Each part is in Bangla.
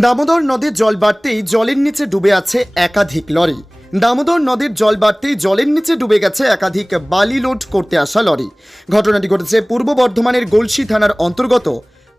দামোদর নদীর জল বাড়তেই জলের নিচে ডুবে আছে একাধিক লরি। দামোদর নদীর জল বাড়তেই জলের নিচে ডুবে গেছে একাধিক বালি লোড করতে আসা লরি। ঘটনাটি ঘটেছে পূর্ব বর্ধমানের গলসি থানার অন্তর্গত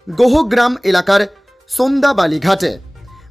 গোহগ্রাম এলাকার সন্দাবালি ঘাটে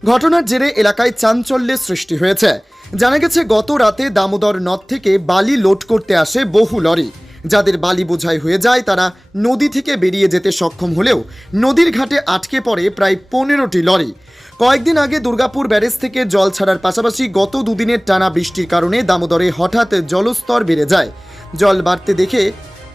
ঘটনার জেরে এলাকায় চাঞ্চল্যের সৃষ্টি হয়েছে। জানা গেছে, গত রাতে দামোদর নদ থেকে বালি লোড করতে আসে বহু লরি। যাদের বালি বোঝাই হয়ে যায়, তারা নদী থেকে বেরিয়ে যেতে সক্ষম হলেও নদীর ঘাটে আটকে পড়ে প্রায় পনেরোটি লরি। কয়েকদিন আগে দুর্গাপুর ব্যারেজ থেকে জল ছাড়ার পাশাপাশি গত দুদিনের টানা বৃষ্টির কারণে দামোদরে হঠাৎ জলস্তর বেড়ে যায়। জল বাড়তে দেখে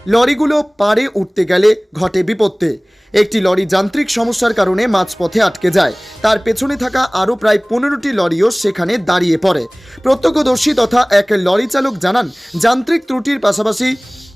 লরিগুলো পারে উঠতে গেলে ঘটে বিপত্তি। একটি লরি যান্ত্রিক সমস্যার কারণে মাঝপথে আটকে যায়। তার পেছনে থাকা আরও প্রায় পনেরোটি লরিও সেখানে দাঁড়িয়ে পড়ে। প্রত্যক্ষদর্শী তথা এক লরি চালক জানান, যান্ত্রিক ত্রুটির পাশাপাশি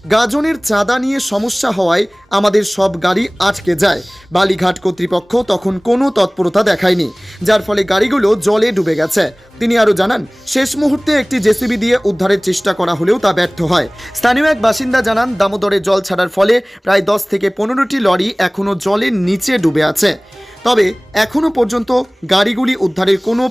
গাজনের চাঁদা নিয়ে সমস্যা হওয়ায় আমাদের সব গাড়ি আটকে যায়। বালিঘাট কর্তৃপক্ষ তখন কোনো তৎপরতা দেখায়নি, যার ফলে গাড়িগুলো জলে ডুবে গেছে। তিনি আরও জানান, শেষ মুহূর্তে একটি জেসিবি দিয়ে উদ্ধারের চেষ্টা করা হলেও তা ব্যর্থ হয়। স্থানীয় এক বাসিন্দা জানান, দামোদরে জল ছাড়ার ফলে প্রায় দশ থেকে পনেরোটি লরি এখনও জলের নিচে ডুবে আছে। তবে এখনও পর্যন্ত গাড়িগুলি উদ্ধারের কোনো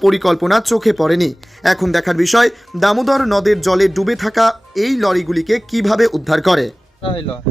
পরিকল্পনা চোখে পড়েনি। এখন দেখার বিষয় দামোদর নদের জলে ডুবে থাকা এই লরিগুলিকে কীভাবে উদ্ধার করে?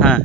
হ্যাঁ।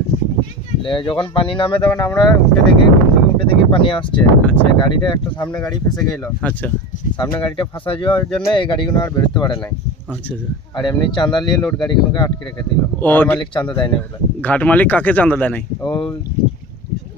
যখন পানি নামে তখন আমরা উঠে দেখি উঠে দেখি পানি আসছে। আচ্ছা। গাড়িটা একটা সামনে গাড়ি ফেসে গেল। আচ্ছা। সামনে গাড়িটা ফাঁসা যাওয়ার জন্য এই গাড়িগুলো আর বেরোতে পারে নাই। আচ্ছা আচ্ছা। আর এমনি চাঁদা নিয়ে লোড গাড়িগুলোকে আটকে রেখে দিল। ও, মালিক চাঁদা দেয় না ঘাট মালিক কাকে চাঁদা দেয় নাই? ও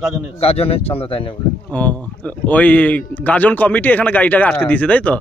গাজনের। চাঁদা দেয় না বলে। ও ওই গাজন কমিটি এখানে গাড়িটাকে আটকে হ্যাঁ। দিয়েছে তাই তো?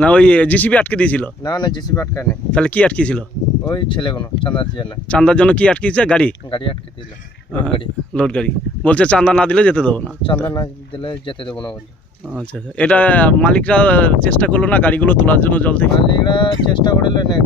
না ওই জিসিবি আটকে দিয়েছিল? না না জেসিবি আটকায় নেই। তাহলে কি আটকেছিল ওই ছেলেগুলো চাঁদার জন্য। চাঁদার জন্য কি আটকেছে গাড়ি? গাড়ি আটকে দিল লোড গাড়ি। লোড গাড়ি। বলছে চাঁদা না দিলে যেতে দেবো না। চাঁদা না দিলে যেতে দেবো না বলে আচ্ছা আচ্ছা। এটা মালিকরা চেষ্টা করল না গাড়িগুলো তোলার জন্য জল থেকে? মালিকরা চেষ্টা করল না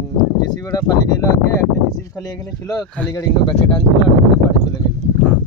জেসিবিটা পালিয়ে গেল আগে একটা জেসিবি খালি এখানে ছিল খালি গাড়িগুলো ব্যাকে টানছিল আর ওখানে বাড়ি চলে গেল হ্যাঁ।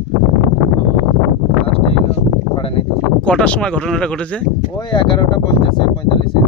লাস্টে এলো পাড়া নেই তো। কটার সময় ঘটনাটা ঘটেছে? ওই এগারোটা পঞ্চাশে পঁয়তাল্লিশে।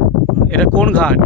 এটা কোন ঘাট?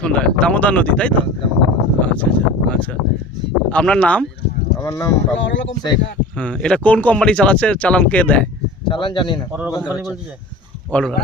সন্ধ্যা দামোদর নদী তাই তো? আচ্ছা আচ্ছা আচ্ছা। আপনার নাম? আমার নাম শেখ। হ্যাঁ এটা কোন কোম্পানি চালাচ্ছে চালান কে দেয়? চালান জানি না। কোম্পানি বলছে অলোরা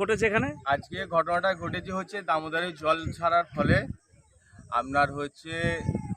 ঘটেছে এখানে? আজকে ঘটনাটা ঘটেছে হচ্ছে দামোদরের জল ছাড়ার ফলে। আপনার হচ্ছে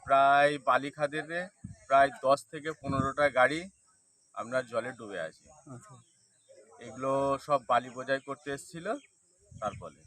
প্রায় বালিখাদেতে প্রায় দশ থেকে পনেরোটা গাড়ি আপনার জলে ডুবে আছে। এগুলো সব বালি বোঝাই করতে এসেছিল তার ফলে।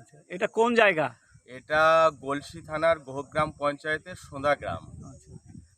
আচ্ছা, এটা কোন জায়গা? এটা গলসি থানার গোহগ্রাম পঞ্চায়েতের সোঁদা গ্রাম।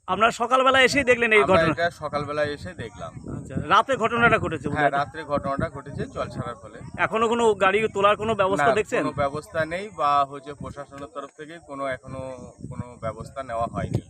আপনারা সকালবেলা এসেই দেখলেন এই ঘটনা? এটা সকালবেলা এসে দেখলাম। আচ্ছা রাতে ঘটনাটা ঘটেছে হ্যাঁ। রাত্রে ঘটনাটা ঘটেছে জল ছাড়ার ফলে। এখনও কোনো গাড়ি তোলার কোনো ব্যবস্থা দেখছেন? কোনো ব্যবস্থা নেই বা হচ্ছে প্রশাসনের তরফ থেকে কোনো এখনও কোনো ব্যবস্থা নেওয়া হয়নি।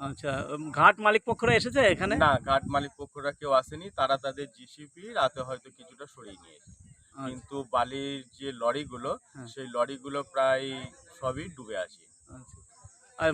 আচ্ছা ঘাট মালিক পক্ষরা এসেছে এখানে? না ঘাট মালিক পক্ষরা কেউ আসেনি তারা তাদের জিসিপি রাতে হয়তো কিছুটা সরিয়ে নিয়েছে। আচ্ছা, কিন্তু বালির যে লরিগুলো হ্যাঁ। সেই লরিগুলো প্রায় সবই ডুবে আছে। আচ্ছা।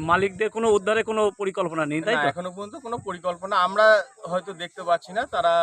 মালিকদের কোনো উদ্ধারে কোনো পরিকল্পনা নেই তাই এখনও পর্যন্ত কোনো পরিকল্পনা আমরা হয়তো দেখতে পাচ্ছি না তারা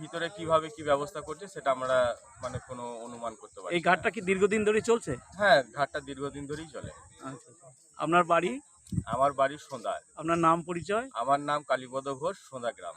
ভিতরে কীভাবে কি ব্যবস্থা করছে সেটা আমরা মানে কোনো অনুমান করতে পারি এই ঘাটটা কি দীর্ঘদিন ধরে চলছে? হ্যাঁ ঘাটটা দীর্ঘদিন ধরেই চলে। আচ্ছা আচ্ছা। আপনার বাড়ি? আমার বাড়ি সোঁদা আপনার নাম পরিচয়? আমার নাম কালীপদ ঘোষ সোঁদা গ্রাম।